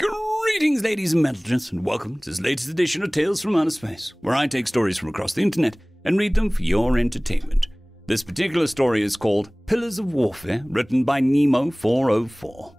Greetings, ladies and gentlemen, and welcome to this latest edition of Tales from Outer Space, where I take stories from across the internet and read them for your entertainment. This particular story is called Pillars of Warfare, written by Nemo404.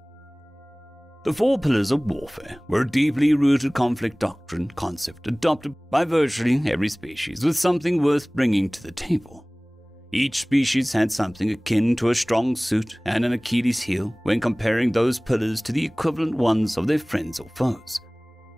The four pillars of warfare were a deeply rooted conflict doctrine concept adopted by virtually every species with something worth bringing to the table. Each species had something akin to a strong suit and an Achilles heel when comparing those pillars to the equivalent ones of their friends or foes.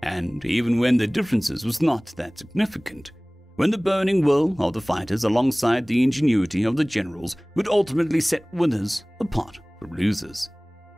And even when the differences was not that significant, when the burning will of the fighters alongside the ingenuity of the generals would ultimately set winners apart from losers.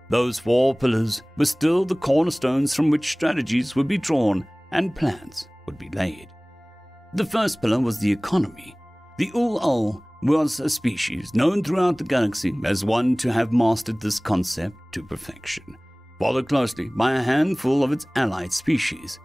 Those four pillars were still the cornerstones from which strategies would be drawn and plans would be laid. The first pillar was the economy. The Ul-Ul was a species known throughout the galaxy as one to have mastered this concept to perfection, followed closely by a handful of its allied species.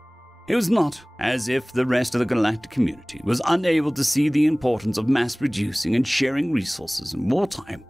It was not as if the rest of the galactic community was unable to see the importance of mass producing and sharing resources in wartime,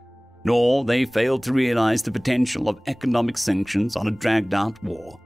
nor they failed to realize the potential of economic sanctions on a dragged out war.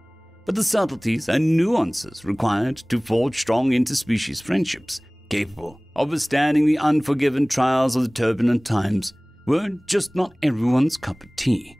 But the subtleties and nuances required to forge strong interspecies friendships capable of withstanding the unforgiven trials of the turbulent times, were just not everyone's cup of tea.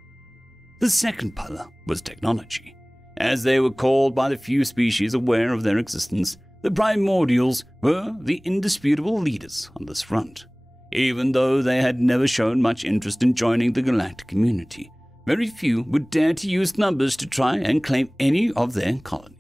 The second pillar was technology. As they were called by the few species aware of their existence, the primordials were the indisputable leaders on this front. Even though they had never shown much interest in joining the galactic community, very few would dare to use numbers to try and claim any of their colonies.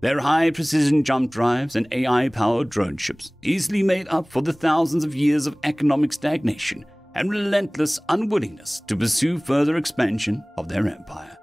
Their high precision jump drives and AI powered drone ships easily made up for the thousands of years of economic stagnation and relentless unwillingness to pursue further expansion of their empire.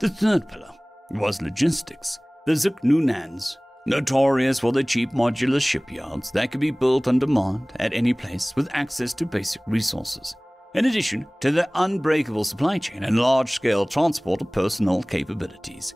The third pillar was logistics. The Zuknunans, notorious for their cheap modular shipyards that could be built on demand at any place with access to basic resources, in addition to their unbreakable supply chain and large scale transport of personnel capabilities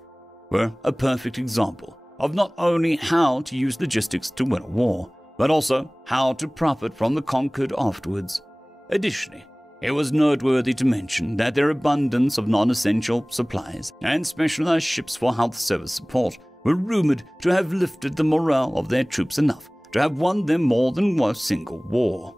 were a perfect example of not only how to use logistics to win a war, but also how to profit from the conquered afterwards. Additionally, it was noteworthy to mention that their abundance of non essential supplies and specialized ships for health service support were rumored to have lifted the morale of their troops enough to have won them more than one single war.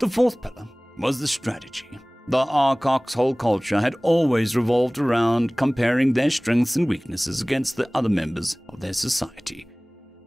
The fourth pillar was the strategy. The Archoc's whole culture had always revolved around comparing their strengths and weaknesses against the other members of their society.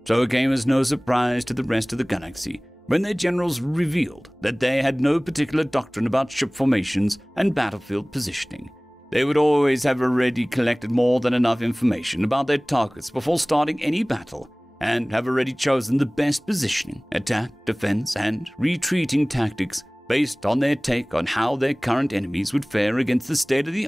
So it came as no surprise to the rest of the galaxy when their generals revealed that they had no particular doctrine about ship formations and battlefield positioning. They would always have already collected more than enough information about their targets before starting any battle, and have already chosen the best positioning, attack, defense, and retreating tactics based on their take on how their current enemies would fare against the state of the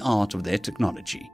art of their technology.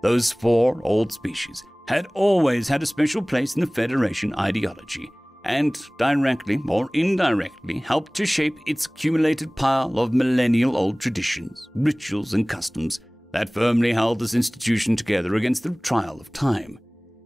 Those four old species had always had a special place in the Federation ideology, and directly or indirectly helped to shape its accumulated pile of millennial old traditions, rituals, and customs that firmly held this institution together against the trial of time.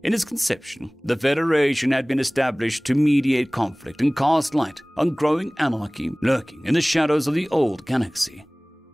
In its conception, the Federation had been established to mediate conflict and cast light on growing anarchy lurking in the shadows of the old galaxy.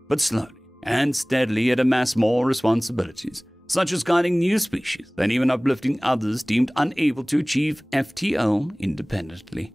But slowly and steadily it amassed more responsibilities, such as guiding new species and even uplifting others deemed unable to achieve FTL independently.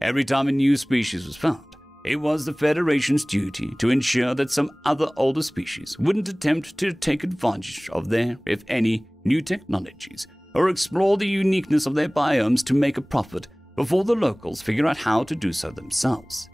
Every time a new species was found, it was the Federation's duty to ensure that some other older species wouldn't attempt to take advantage of their, if any, new technologies or explore the uniqueness of their biomes to make a profit before the locals figure out how to do so themselves.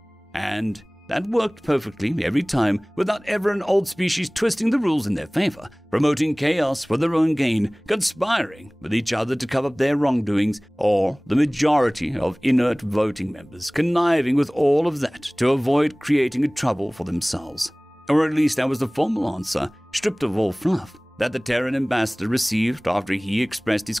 And that worked perfectly every time without ever an old species twisting the rules in their favor, promoting chaos for their own gain, conspiring with each other to cover up their wrongdoings, or the majority of inert voting members conniving with all of that to avoid creating a trouble for themselves. Or at least that was the formal answer, stripped of all fluff that the Terran ambassador received after he expressed his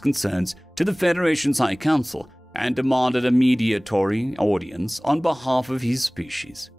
concerns to the Federation's High Council and demanded a mediatory audience on behalf of his species.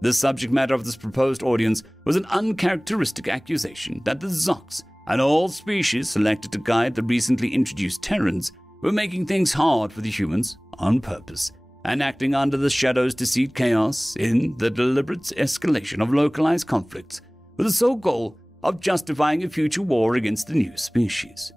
The subject matter of this proposed audience was an uncharacteristic accusation that the Zox and all species selected to guide the recently introduced Terrans were making things hard for the humans on purpose and acting under the shadows to seed chaos in the deliberate escalation of localized conflicts with the sole goal of justifying a future war against the new species.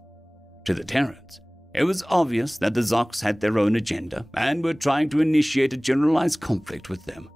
To the Terrans, it was obvious that the Zox had their own agenda and were trying to initiate a generalized conflict with them.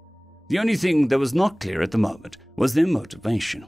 The only thing that was not clear at the moment was their motivation.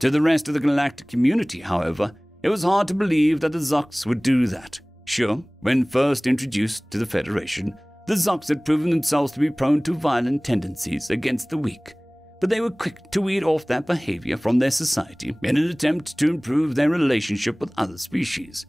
To the rest of the galactic community, however, it was hard to believe that the Zox would do that. Sure, when first introduced to the Federation, the Zox had proven themselves to be prone to violent tendencies against the weak, but they were quick to weed off that behavior from their society in an attempt to improve their relationship with other species.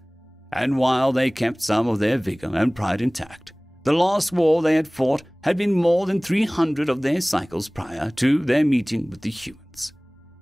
And while they kept some of their vigor and pride intact, the last war they had fought had been more than 300 of their cycles prior to their meeting with the humans.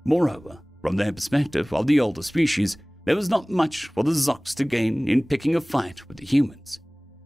Moreover, from their perspective of the older species, there was not much for the Zox to gain in picking a fight with the humans.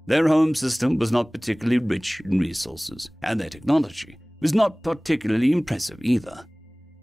Their home system was not particularly rich in resources, and their technology was not particularly impressive either.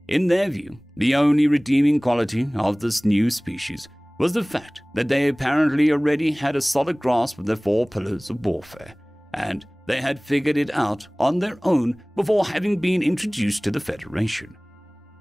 In their view, the only redeeming quality of this new species was the fact that they apparently already had a solid grasp of the four pillars of warfare, and they had figured it out on their own before having been introduced to the Federation.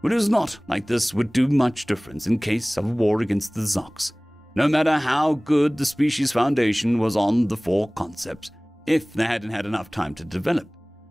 But it was not like this would do much difference in case of a war against the Zox, no matter how good the species foundation was on the four concepts, if they hadn't had enough time to develop.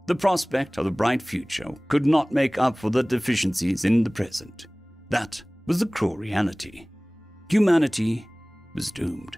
The prospect of a bright future could not make up for the deficiencies in the present. That was the cruel reality. Humanity was doomed.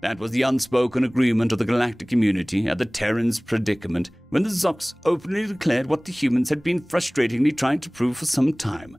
That was the unspoken agreement of the galactic community at the Terran's predicament when the Zox openly declared what the humans had been frustratingly trying to prove for some time.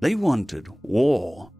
They wanted war.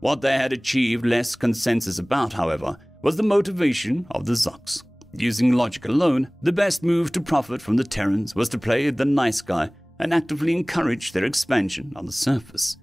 What they had achieved less consensus about, however, was the motivation of the Zox. Using logic alone, the best move to profit from the Terrans was to play the nice guy and actively encourage their expansion on the surface,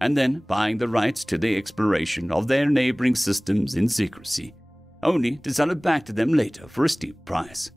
and then buying the rights to the exploration of their neighboring systems in secrecy only to sell it back to them later for a steep price.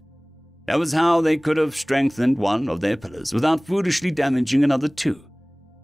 That was how they could have strengthened one of their pillars without foolishly damaging another two.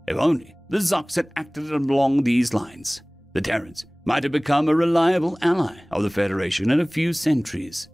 If only the Zox had acted along these lines, the Terrans might have become a reliable ally of the Federation in a few centuries.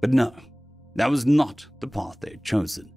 But no, that was not the path they had chosen.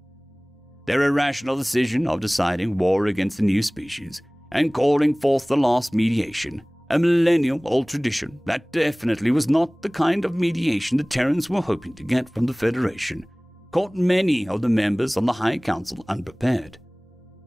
Their irrational decision of deciding war against the new species and calling forth the last mediation a millennial old tradition that definitely was not the kind of mediation the Terrans were hoping to get from the Federation, caught many of the members on the High Council unprepared.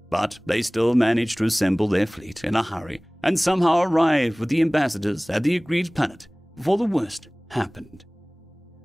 But they still managed to assemble their fleet in a hurry and somehow arrive with the ambassadors at the agreed planet before the worst happened.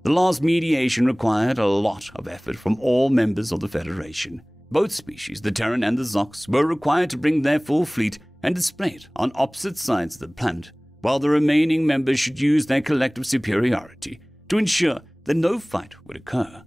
The last mediation required a lot of effort from all members of the Federation. Both species, the Terran and the Zox, were required to bring their full fleet and display it on opposite sides of the planet, while the remaining members should use their collective superiority to ensure that no fight would occur.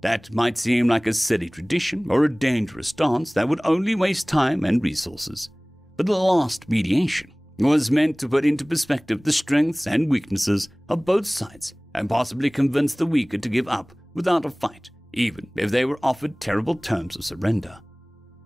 That might seem like a silly tradition or a dangerous dance that would only waste time and resources. But the last mediation was meant to put into perspective the strengths and weaknesses of both sides and possibly convince the weaker to give up without a fight, even if they were offered terrible terms of surrender.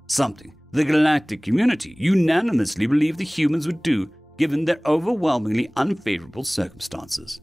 Something the galactic community unanimously believed the humans would do given their overwhelmingly unfavorable circumstances.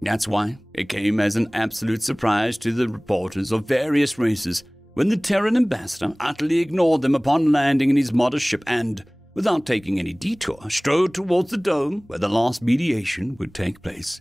That's why it came as an absolute surprise to the reporters of various races when the Terran ambassador utterly ignored them upon landing in his modest ship and, without taking any detour, strode towards the dome where the last mediation would take place.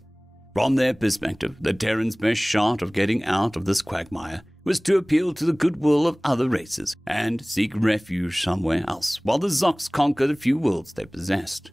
From their perspective, the Terran's best shot of getting out of this quagmire was to appeal to the goodwill of other races and seek refuge somewhere else, while the Zox conquered the few worlds they possessed.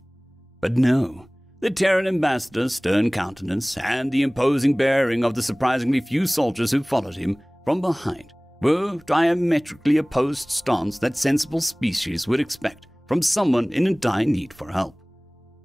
But no, the Terran ambassador's stern countenance and the imposing bearing of the surprisingly few soldiers who followed him from behind were diametrically opposed stance that sensible species would expect from someone in a dire need for help.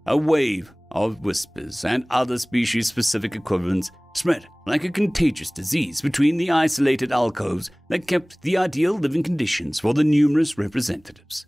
A wave of whispers and other species specific equivalents spread like a contagious disease between the isolated alcoves that kept the ideal living conditions for the numerous representatives.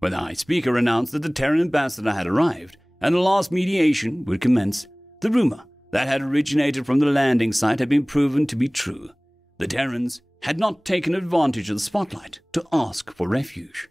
When the High Speaker announced that the Terran ambassador had arrived and the last mediation would commence, the rumor that had originated from the landing site had been proven to be true. The Terrans had not taken advantage of the spotlight to ask for refuge.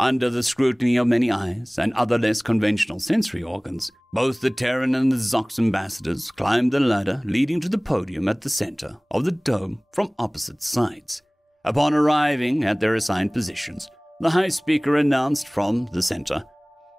Under the scrutiny of many eyes and other less conventional sensory organs, both the Terran and the Zox ambassadors climbed the ladder leading to the podium at the center of the dome from opposite sides. Upon arriving at their assigned positions, the High Speaker announced from the center.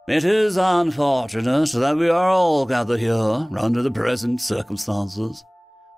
It is unfortunate that we are all gathered here under the present circumstances.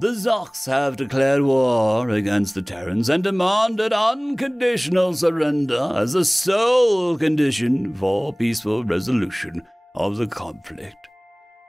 The Zox have declared war against the Terrans and demanded unconditional surrender as the sole condition for peaceful resolution of the conflict.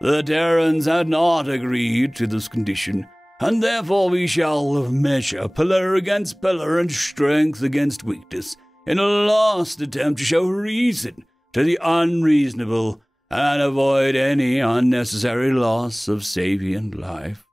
The Terrans had not agreed to this condition, and therefore we shall measure pillar against pillar and strength against weakness in a last attempt to show reason to the unreasonable and avoid any unnecessary loss of sapient life.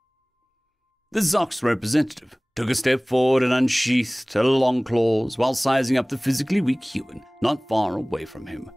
The Zox representative took a step forward and unsheathed a long claws while sizing up the physically weak human not far away from him.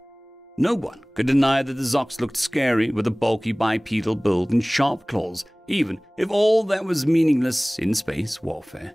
No one could deny that the Zox looked scary with a bulky bipedal build and sharp claws, even if all that was meaningless in space warfare.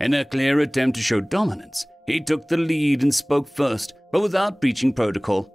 In a clear attempt to show dominance, he took the lead and spoke first, but without breaching protocol.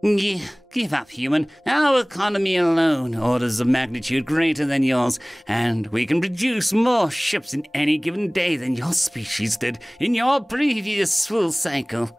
Give up, human. Our economy alone, orders of magnitude greater than yours, and we can produce more ships in any given day than your species did in your previous full cycle.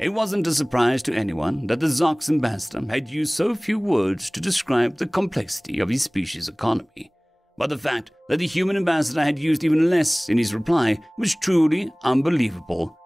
It wasn't a surprise to anyone that the Zox ambassador had used so few words to describe the complexity of his species' economy. But the fact that the human ambassador had used even less in his reply was truly unbelievable.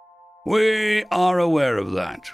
We are aware of that.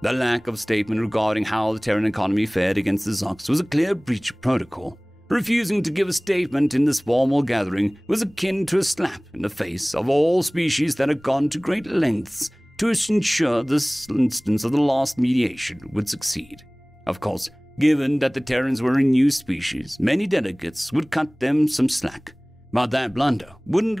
The lack of statement regarding how the Terran economy fared against the Zox was a clear breach of protocol. Refusing to give a statement in this formal gathering was akin to a slap in the face of all species that had gone to great lengths to ensure this instance of the last mediation would succeed. Of course, given that the Terrans were a new species, many delegates would cut them some slack. But that blunder wouldn't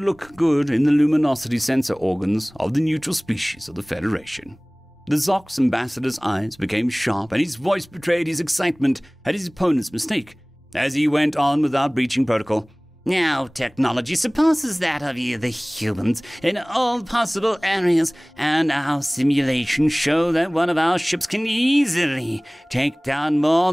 look good in the luminosity sensor organs of the neutral species of the Federation. The Zox ambassador's eyes became sharp, and his voice betrayed his excitement at his opponent's mistake, as he went on without breaching protocol. Now, technology surpasses that of you, the humans, in all possible areas, and our simulations show that one of our ships can easily take down more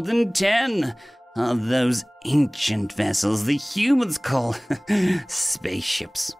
than ten of those ancient vessels the humans call spaceships.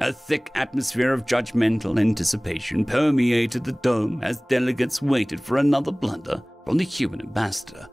A thick atmosphere of judgmental anticipation permeated the dome as delegates waited for another blunder from the human ambassador.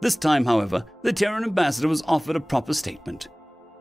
This time, however, the Terran ambassador was offered a proper statement.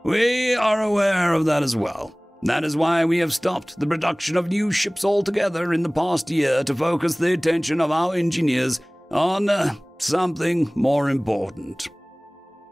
We are aware of that as well. That is why we have stopped the production of new ships altogether in the past year to focus the attention of our engineers on uh, something more important.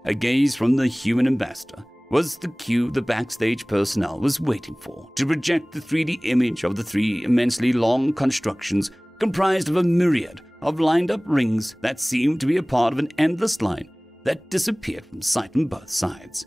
A gaze from the human ambassador was the cue the backstage personnel was waiting for to project the 3D image of the three immensely long constructions comprised of a myriad of lined up rings that seemed to be a part of an endless line that disappeared from sight on both sides.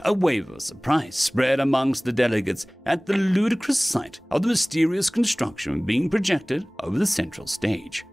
A wave of surprise spread amongst the delegates at the ludicrous sight of the mysterious construction being projected over the central stage.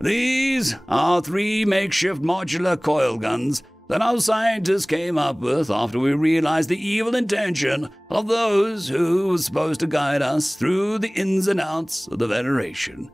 These are three makeshift modular coil guns that our scientists came up with after we realized the evil intention of those who were supposed to guide us through the ins and outs of the Federation.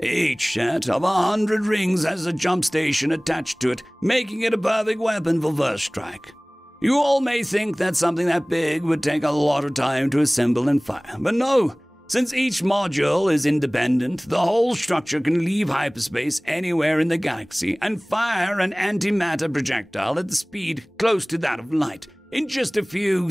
Each set of a hundred rings has a jump station attached to it, making it a perfect weapon for first strike. You all may think that something that big would take a lot of time to assemble and fire, but no. Since each module is independent, the whole structure can leave hyperspace anywhere in the galaxy and fire an antimatter projectile at the speed close to that of light in just a few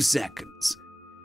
seconds.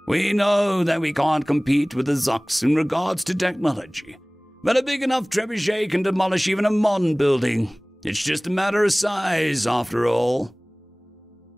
We know that we can't compete with the Zox in regards to technology, but a big enough trebuchet can demolish even a modern building. It's just a matter of size, after all.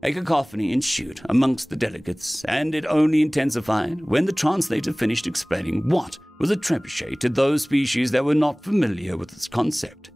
A cacophony ensued amongst the delegates, and it only intensified when the translator finished explaining what was a trebuchet to those species that were not familiar with its concept.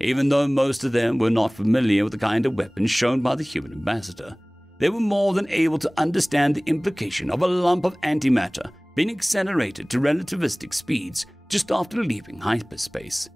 Even though most of them were not familiar with the kind of weapons shown by the human ambassador, they were more than able to understand the implication of a lump of antimatter being accelerated to relativistic speeds just after leaving hyperspace.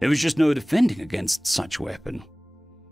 There was just no defending against such weapon.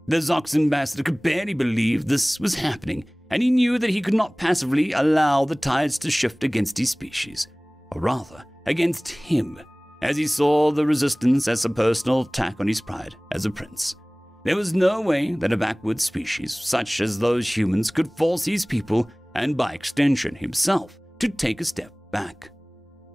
The Zox ambassador could barely believe this was happening, and he knew that he could not passively allow the tides to shift against his species, or rather, against him, as he saw the resistance as a personal attack on his pride as a prince. There was no way that a backward species, such as those humans, could force his people, and by extension himself, to take a step back.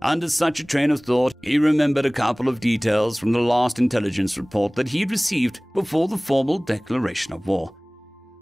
Under such a train of thought, he remembered a couple of details from the last intelligence report that he'd received before the formal declaration of war.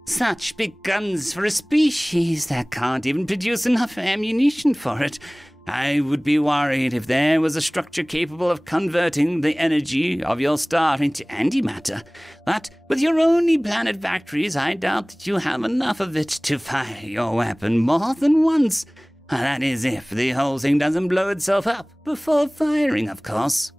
Such big guns for a species that can't even produce enough ammunition for it. I would be worried if there was a structure capable of converting the energy of your star into antimatter. But with your only planet factories, I doubt that you have enough of it to fire your weapon more than once. Ah, that is, if the whole thing doesn't blow itself up before firing, of course.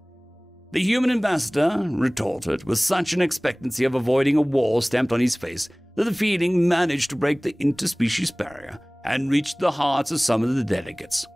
The human ambassador retorted with such an expectancy of avoiding a war stamped on his face that the feeling managed to break the interspecies barrier and reached the hearts of some of the delegates.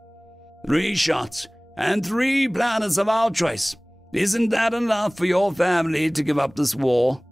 Three shots and three planets of our choice. Isn't that enough for your family to give up this war?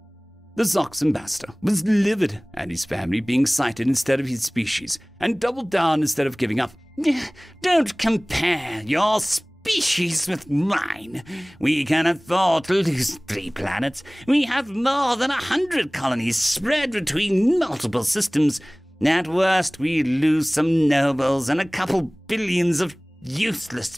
The Zox ambassador was livid at his family being cited instead of his species and doubled down instead of giving up. Don't compare your species with mine. We can afford to lose three planets. We have more than a hundred colonies spread between multiple systems. At worst, we lose some nobles and a couple billions of useless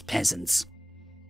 peasants.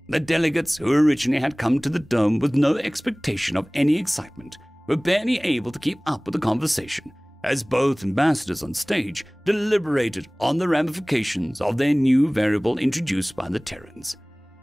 The delegates who originally had come to the dome with no expectation of any excitement were barely able to keep up with the conversation as both ambassadors on stage deliberated on the ramifications of their new variable introduced by the Terrans.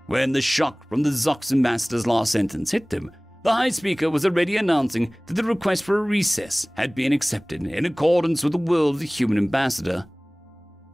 When the shock from the Zox ambassador's last sentence hit them, the High Speaker was already announcing that the request for a recess had been accepted in accordance with the will of the human ambassador.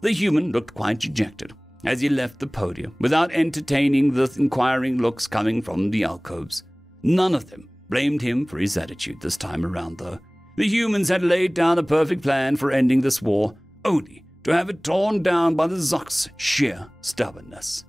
The human looked quite dejected as he left the podium without entertaining the inquiring looks coming from the alcoves. None of them blamed him for his attitude this time around, though. The humans had laid down a perfect plan for ending this war, only to have it torn down by the Zox' sheer stubbornness.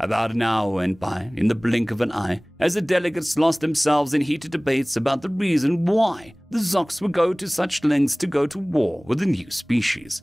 About an hour went by in the blink of an eye as the delegates lost themselves in heated debates about the reason why the Zox would go to such lengths to go to war with a new species.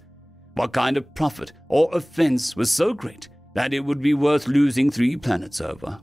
What kind of profit or offense was so great that it would be worth losing three planets over?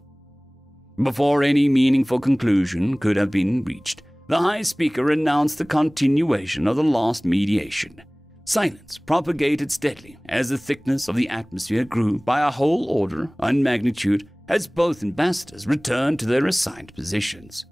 Before any meaningful conclusion could have been reached, the High Speaker announced the continuation of the last mediation. Silence propagated steadily as the thickness of the atmosphere grew by a whole order and magnitude as both ambassadors returned to their assigned positions.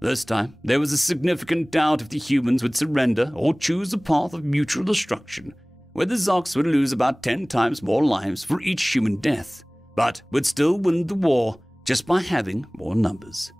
This time, there was a significant doubt if the humans would surrender or choose a path of mutual destruction where the Zox would lose about 10 times more lives for each human death, but would still win the war just by having more numbers.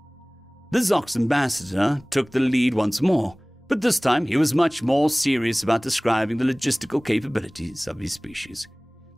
The Zox ambassador took the lead once more, but this time he was much more serious about describing the logistical capabilities of his species.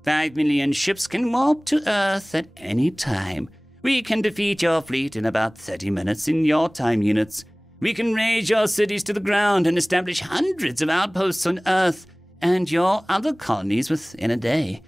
Five million ships can warp to Earth at any time. We can defeat your fleet in about 30 minutes in your time units. We can raze your cities to the ground and establish hundreds of outposts on Earth and your other colonies within a day.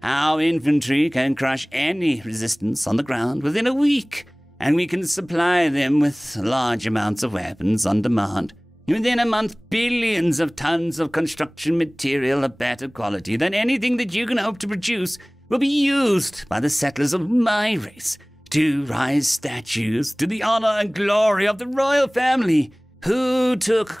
Our infantry can crush any resistance on the ground within a week, and we can supply them with large amounts of weapons on demand. Within a month, billions of tons of construction material of better quality than anything that you can hope to produce will be used by the settlers of my race to rise statues to the honor and glory of the royal family who took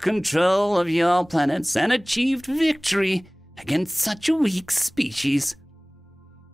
control of your planets and achieved victory against such a weak species.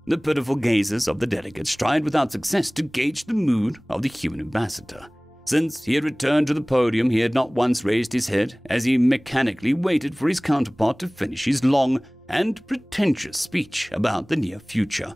The pitiful gazes of the delegates tried without success to gauge the mood of the human ambassador. Since he had returned to the podium, he had not once raised his head as he mechanically waited for his counterpart to finish his long and pretentious speech about the near future.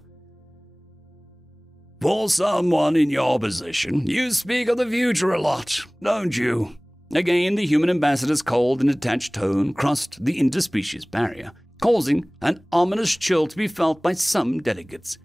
For someone in your position, you speak of the future a lot, don't you? Again, the human ambassador's cold and detached tone crossed the interspecies barrier, causing an ominous chill to be felt by some delegates.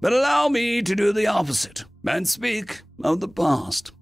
But allow me to do the opposite and speak of the past.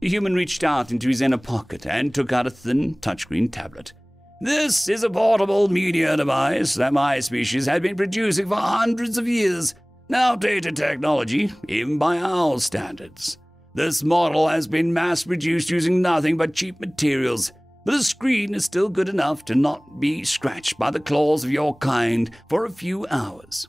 The human reached out into his inner pocket and took out a thin touchscreen tablet. This is a portable media device that my species had been producing for hundreds of years, outdated technology, even by our standards. This model has been mass produced using nothing but cheap materials, but the screen is still good enough to not be scratched by the claws of your kind for a few hours.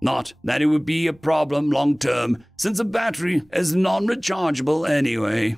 Not that it would be a problem long term, since the battery is non rechargeable anyway.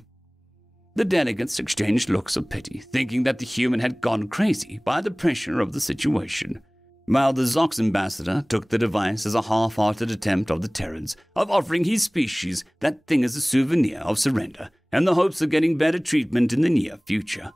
The delegates exchanged looks of pity, thinking that the human had gone crazy by the pressure of the situation. while the Zox ambassador took the device as a half hearted attempt of the Terrans of offering his species that thing as a souvenir of surrender and the hopes of getting better treatment in the near future.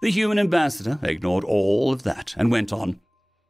The human ambassador ignored all of that and went on.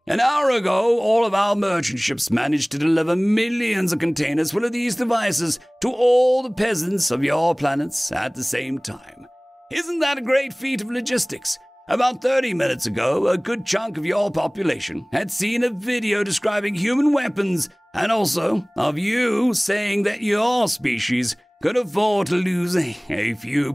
An hour ago, all of our merchant ships managed to deliver millions of containers full of these devices to all the peasants of your planets at the same time. Isn't that a great feat of logistics? About 30 minutes ago, a good chunk of your population had seen a video describing human weapons and also of you saying that your species could afford to lose a, a few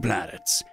planets.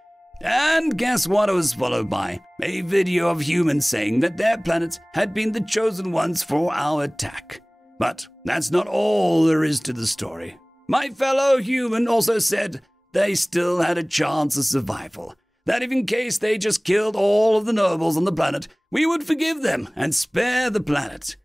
And guess what it was followed by? A video of humans saying that their planets had been the chosen ones for our attack. But that's not all there is to the story. My fellow human also said they still had a chance of survival that if in case they just killed all of the nobles on the planet, we would forgive them and spare the planet.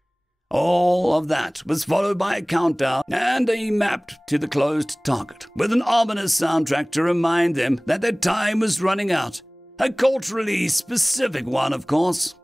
All of that was followed by a countdown and a map to the closed target, with an ominous soundtrack to remind them that their time was running out. A culturally specific one, of course.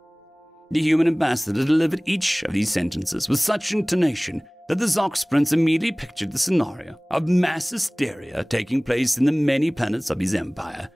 The human ambassador delivered each of these sentences with such intonation that the Zox prince immediately pictured the scenario of mass hysteria taking place in the many planets of his empire.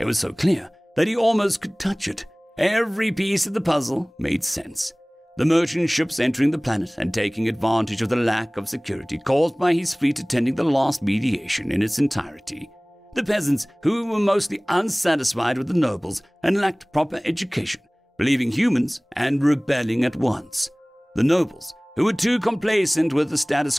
It was so clear that he almost could touch it. Every piece of the puzzle made sense. The merchant ships entering the planet and taking advantage of the lack of security caused by his fleet attending the last mediation in its entirety. The peasants, who were mostly unsatisfied with the nobles and lacked proper education, believing humans and rebelling at once. The nobles, who were too complacent with the status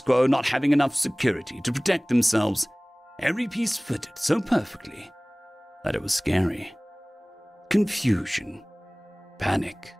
quo not having enough security to protect themselves. Every piece fitted so perfectly that it was scary. Confusion, panic,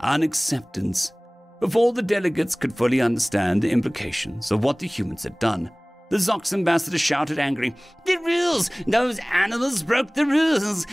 unacceptance. Before the delegates could fully understand the implications of what the humans had done, the Zox ambassador shouted angrily, The rules! Those animals broke the rules!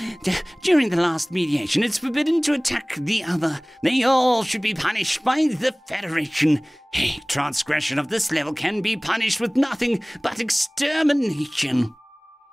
During the last mediation, it's forbidden to attack the other. They all should be punished by the Federation. A transgression of this level can be punished with nothing but extermination.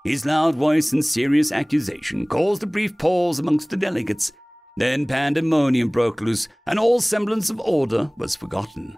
His loud voice and serious accusation caused a brief pause amongst the delegates. Then pandemonium broke loose, and all semblance of order was forgotten.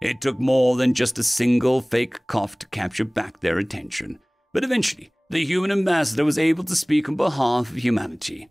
It took more than just a single fake cough to capture back their attention, but eventually the human ambassador was able to speak on behalf of humanity.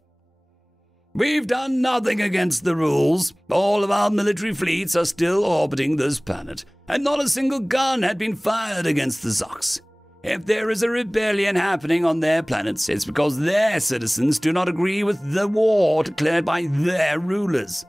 We've done nothing against the rules. All of our military fleets are still orbiting this planet, and not a single gun had been fired against the Zox. If there is a rebellion happening on their planets, it's because their citizens do not agree with the war declared by their rulers.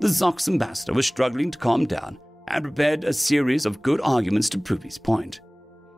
The Zox ambassador was struggling to calm down and prepared a series of good arguments to prove his point.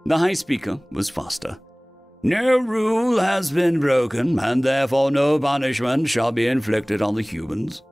The High Speaker was faster. No rule has been broken, and therefore no punishment shall be inflicted on the humans.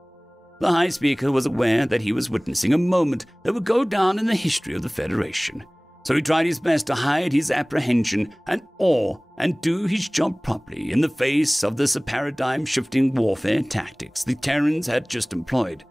The High Speaker was aware that he was witnessing a moment that would go down in the history of the Federation so he tried his best to hide his apprehension and awe and do his job properly in the face of this paradigm shifting warfare tactics the Terrans had just employed.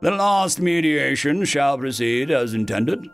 The last mediation shall proceed as intended.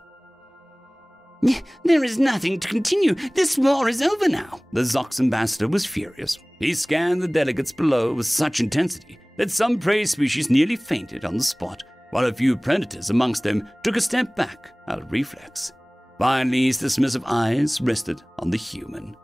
There is nothing to continue. This war is over now. The Zox ambassador was furious. He scanned the delegates below with such intensity that some prey species nearly fainted on the spot, while a few predators amongst them took a step back out of reflex. His dismissive eyes rested on the human.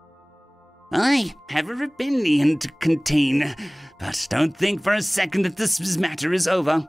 I have a rebellion to contain, but don't think for a second that this matter is over.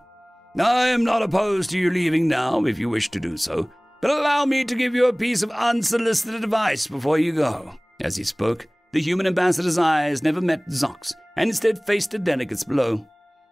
I am not opposed to you leaving now if you wish to do so, but allow me to give you a piece of unsolicited advice before you go. As he spoke, the human ambassador's eyes never met Zox, and instead faced the delegates below.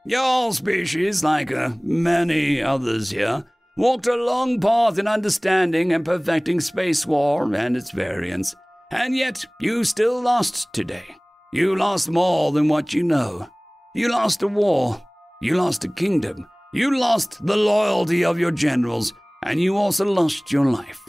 Your species, like uh, many others here, walked a long path in understanding and perfecting space war and its variants. And yet, you still lost today. You lost more than what you know. You lost a war. You lost a kingdom. You lost the loyalty of your generals. And you also lost your life.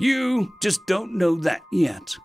You just don't know that yet.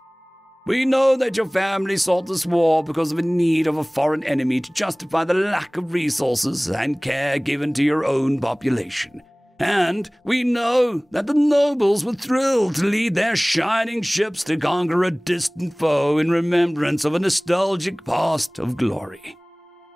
We know that your family sought this war because of a need of a foreign enemy to justify the lack of resources and care given to your own population. And we know that the nobles were thrilled to lead their shining ships to conquer a distant foe in remembrance of a nostalgic past of glory.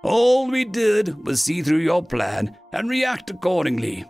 All we did was see through your plan and react accordingly.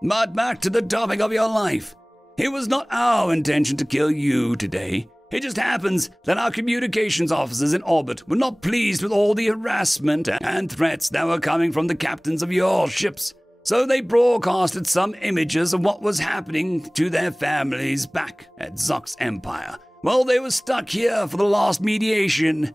But back to the topic of your life. It was not our intention to kill you today. It just happens that our communications officers in orbit were not pleased with all the harassment and threats that were coming from the captains of your ships. So they broadcasted some images of what was happening to their families back at Zox Empire. Well, they were stuck here for the last mediation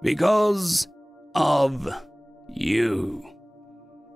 because of you.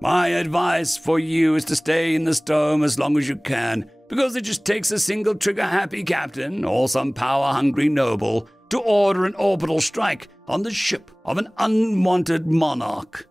My advice for you is to stay in the storm as long as you can, because it just takes a single trigger happy captain or some power hungry noble to order an orbital strike on the ship of an unwanted monarch.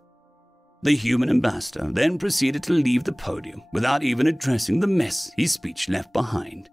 The human ambassador then proceeded to leave the podium without even addressing the mess his speech left behind.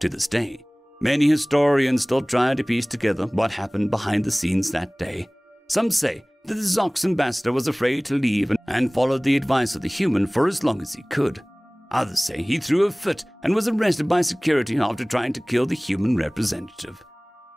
To this day, many historians still try to piece together what happened behind the scenes that day. Some say that the Zox ambassador was afraid to leave and followed the advice of the human for as long as he could. Others say he threw a fit and was arrested by security after trying to kill the human representative.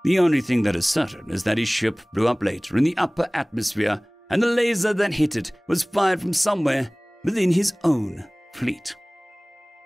The only thing that is certain is that his ship blew up later in the upper atmosphere, and the laser that hit it was fired from somewhere within his own fleet.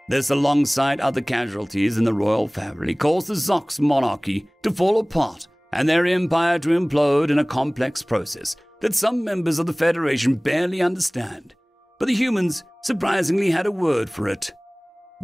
This, alongside other casualties in the royal family, caused the Zox monarchy to fall apart and their empire to implode in a complex process that some members of the Federation barely understand. But the humans surprisingly had a word for it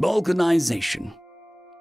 balkanization.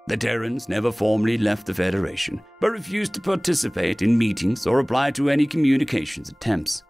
The Terrans never formally left the Federation, but refused to participate in meetings or reply to any communications attempts.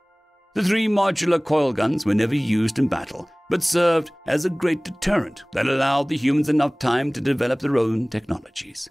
The three modular coil guns were never used in battle, but served as a great deterrent that allowed the humans enough time to develop their own technologies.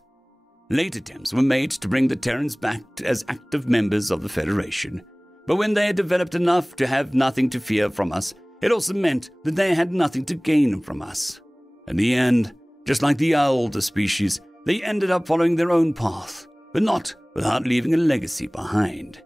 Late attempts were made to bring the Terrans back as active members of the Federation, but when they had developed enough to have nothing to fear from us, it also meant that they had nothing to gain from us. In the end, just like the older species, they ended up following their own path, but not without leaving a legacy behind.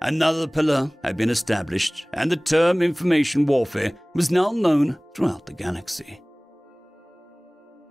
Another pillar had been established, and the term information warfare was now known throughout the galaxy.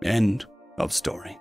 End of story.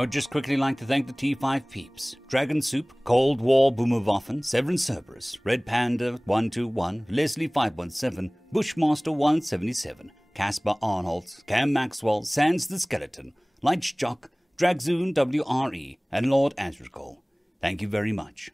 I would just quickly like to thank the T5 peeps Dragon Soup, Cold War Boomerwaffen, Severin Cerberus, Red Panda 121, Leslie 517, Bushmaster 177, Caspar Arnold, Cam Maxwell, Sans the Skeleton, Lightjock, Dragzoon WRE, and Lord Azrakal. Thank you very much.